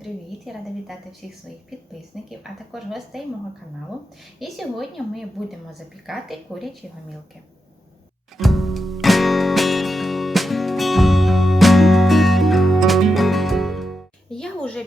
привіт! Я рада вітати всіх своїх підписників, а також гостей мого каналу. І сьогодні ми будемо запікати курячі гомілки.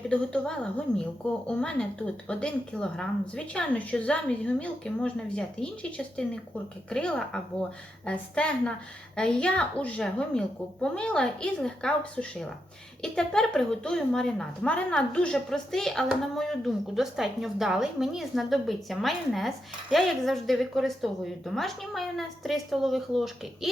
Підготувала гомілку. У мене тут 1 кг. Звичайно, що замість гомілки можна взяти інші частини курки, крила або е, стегна. Е, Я вже гомілку помила і злегка обсушила. І тепер приготую маринад. Маринад дуже простий, але, на мою думку, достатньо вдалий. Мені знадобиться майонез. Я, як завжди, використовую домашній майонез 3 столових ложки. І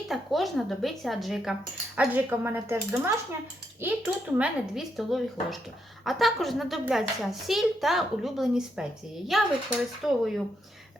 також знадобиться аджика. Аджика в мене теж домашня. І тут у мене 2 столові ложки. А також знадобляться сіль та улюблені спеції. Я використовую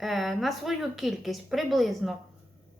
е, на свою кількість приблизно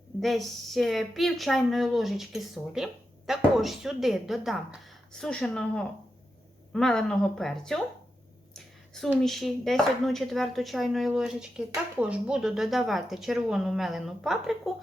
десь е, пів чайної ложечки солі. Також сюди додам сушеного меленого перцю, суміші, десь 1 четверту чайної ложечки. Також буду додавати червону мелену паприку.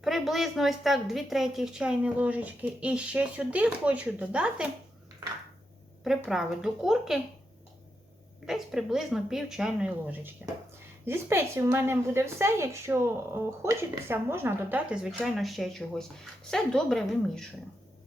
Приблизно ось так 2 третіх чайної ложечки. І ще сюди хочу додати приправи до курки, десь приблизно пів чайної ложечки. Зі спецій в мене буде все. Якщо о, хочеться, можна додати, звичайно, ще чогось. Все добре вимішую.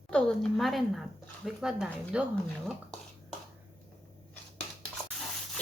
Готовлений маринад викладаю до гомілок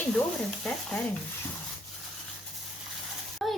і добре все перемішую.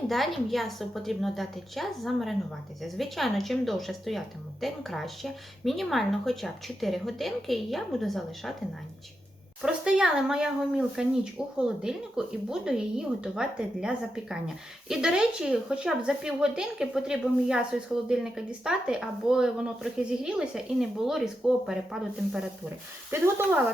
Далі м'ясу потрібно дати час замаринуватися. Звичайно, чим довше стоятиму, тим краще. Мінімально хоча б 4 годинки, і я буду залишати на ніч. Простояла моя гомілка ніч у холодильнику і буду її готувати для запікання. І, до речі, хоча б за півгодинки потрібно м'ясо із холодильника дістати, або воно трохи зігрілося і не було різкого перепаду температури. Підготувала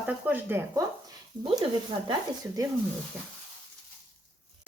також деко, буду викладати сюди гомілки.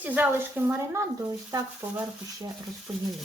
Ці залишки маринаду ось так поверху ще розподілю.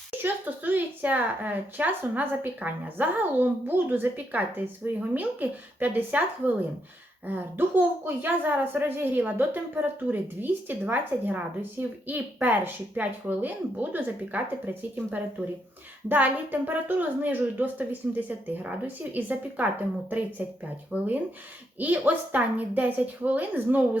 Що стосується е, часу на запікання, загалом буду запікати свої гомілки 50 хвилин. Е, Духовку я зараз розігріла до температури 220 градусів і перші 5 хвилин буду запікати при цій температурі. Далі температуру знижую до 180 градусів і запікатиму 35 хвилин. І останні 10 хвилин знову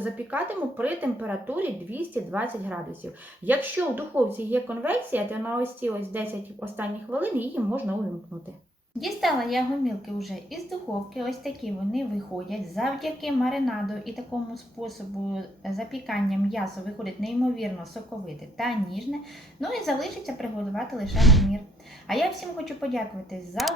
запікатиму при температурі 220 градусів. Якщо в духовці є конвекція, то на ось ці ось 10 останніх хвилин її можна увімкнути. Дістала я гомілки вже із духовки, ось такі вони виходять. Завдяки маринаду і такому способу запікання м'ясо виходить неймовірно соковите та ніжне. Ну і залишиться приготувати лише намір. А я всім хочу подякувати за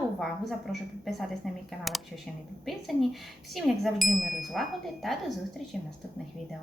увагу. Запрошую підписатись на мій канал, якщо ще не підписані. Всім, як завжди, миру злагоди та до зустрічі в наступних відео.